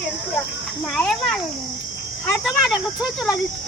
पाहिजे तुला नाही माझ्याकडे आहे तर माझ्याकडे चल तुला दिसत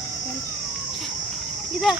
इथं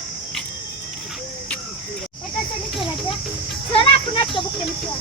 हे कशाने खेळायचं चल आपण आजच्या बुकने खेळा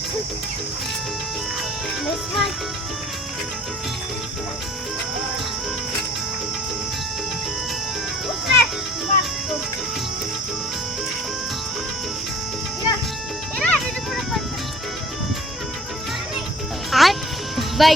लय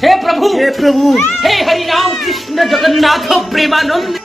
हे प्रभु! हे प्रभु! हे हरि राम कृष्ण जगन्नाथ प्रेमानंद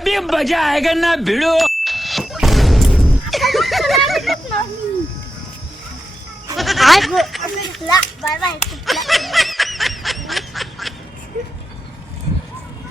अभी मजा आएगा ना भिड़ो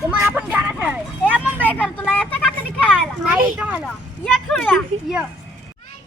तुम्हाला घरात ए मुंबईकर तुला येतं का खेळायला नाही का मला या खेळूया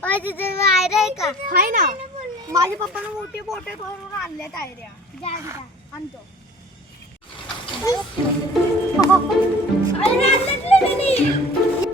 ये तिथे वायर आहे का हाय ना माझ्या पप्पानं मोठी बोटे भरून जा जा आणतो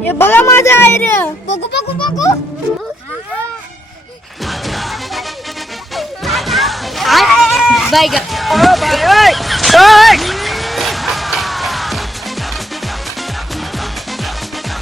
हे बघा माझं आयर्य बघू बघू बघू.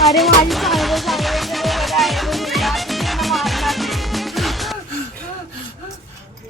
अरे माझी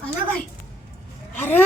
चांगलं बाय अरे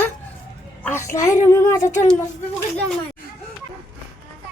असला आहे रे मी माझा जन्मच बघितला नाही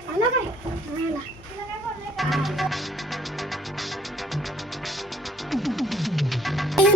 आला काय? आला.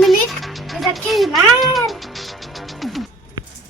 मी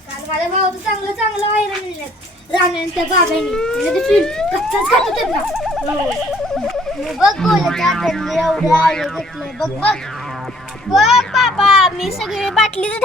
काल माझ्या भावाचं चांगलं चांगलं व्हायला मिळलं राण्याने त्या बाबांनी. ते कच्चाच खात होते ना हो. बघ बोलत आपण एवढं बघ बघ. बघ बाबा मी सगळी बाटलीच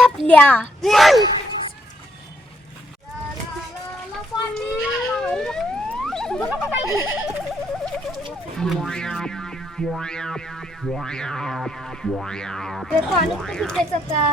দেখো আমি তো চাতা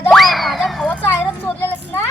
ढापल्या ते पाणी कुठे पिटायचं आता मी दादा माझ्या भावाचा आयरन चोरलेलंच ना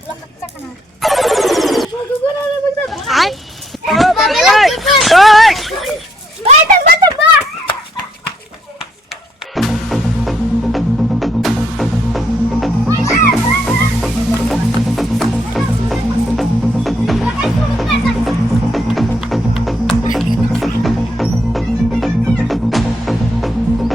तुला कच्चा खाणार बाय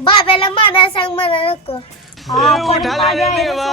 बाबाला म्हणा सांग मला नको. उठाले रे देवा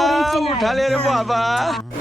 उठाले रे बाबा.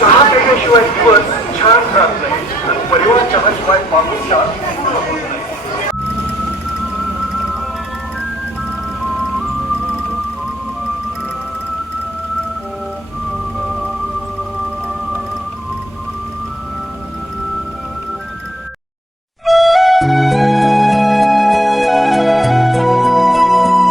चहा पेल्याशिवाय दिवस छान जात नाही. परिवार माणूस शांत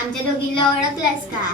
आमच्या दोघींना ओळखलंस का?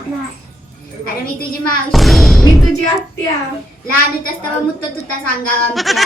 अरे मी तुझी मावशी. मी तुझी आत्या. लहान होत असताना मुत्त तुता सांगावा आमच्या.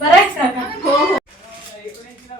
बराच का? हो हो.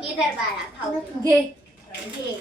ही धर बाळा खाऊ. घे. घे.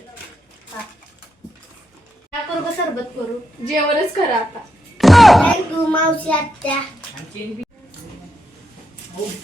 काय करू का सरबत करू? जेवणच करा आता. थँक्यू मावशी आत्या.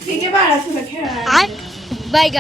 ठीक आहे बाळा तुला खेळायला बाय गा.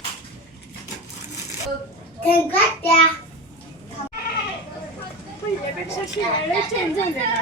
पहिल्यापेक्षा खेळायला चेंज झाले ना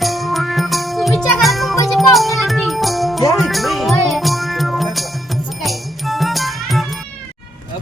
तुम्हीच्या घरात मुंबईची पाहुणे आली होय. काय?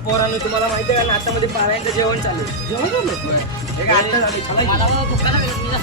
पोरांनो तुम्हाला माहिती आहे का नाश्त्यामध्ये पारायणचं जेवण चालू आहे. जेवण चालू आहे? हे काय आता चालू आहे? चला की.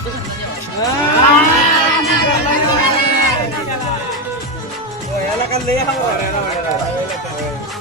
हो, याला का लय हवं आहे?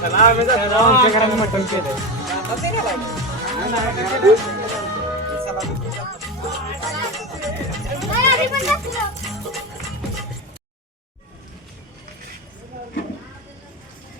चला, आम्ही जातो. आमच्या घरात मटण केलंय. आता ते घालायचं. नाही, आधी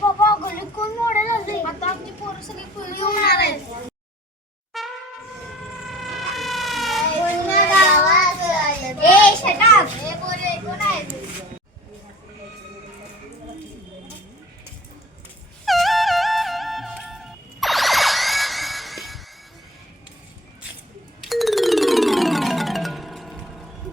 बाबा गल्लीत कोण मोडायला लागले आता आमची पोरं सगळी पुढे होणार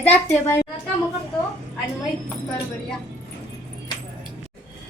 हे जाते काम करतो आणि मग बरोबर या.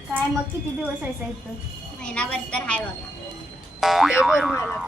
काय मग किती दिवस आहे इथं महिनाभर तर हाय बघा. बोर व्हायला.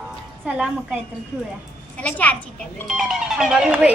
चला मग काहीतरी खेळूया. त्याला चार वही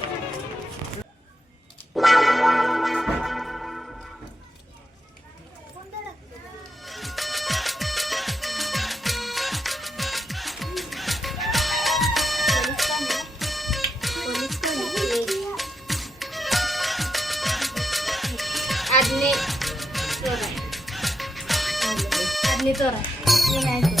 आदने चोरा मी नाही चोर.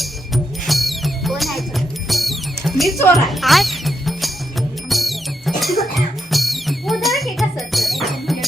कोण आहे तो? मी चोर आहे. उधळ की कसं मी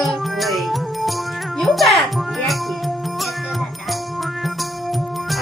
येऊ का दादा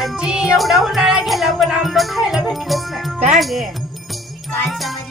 आजी एवढा उन्हाळा गेला पण आंबा खायला भेटलंच नाही काय गे काय समजलं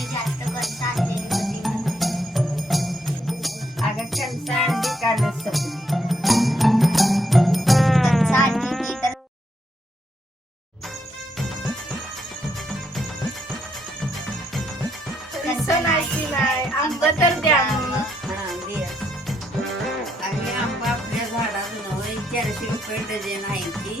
रुपये डझन आहे ती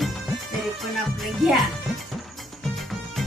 तरी पण आपलं घ्या.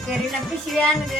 करीला पिशवी आण ग.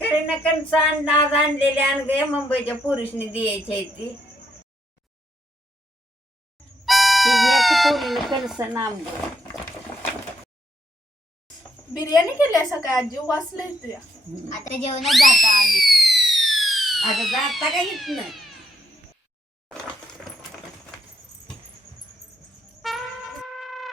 करीना कंचा अंदाज आणलेले आण ग मुंबईच्या पुरुषने द्यायची आहे ती. कणसा नाम बिर्याणी केली असं काय आजी. वाचलंय तुया आता जेवणात जातो आम्ही. आता जाता का इथनं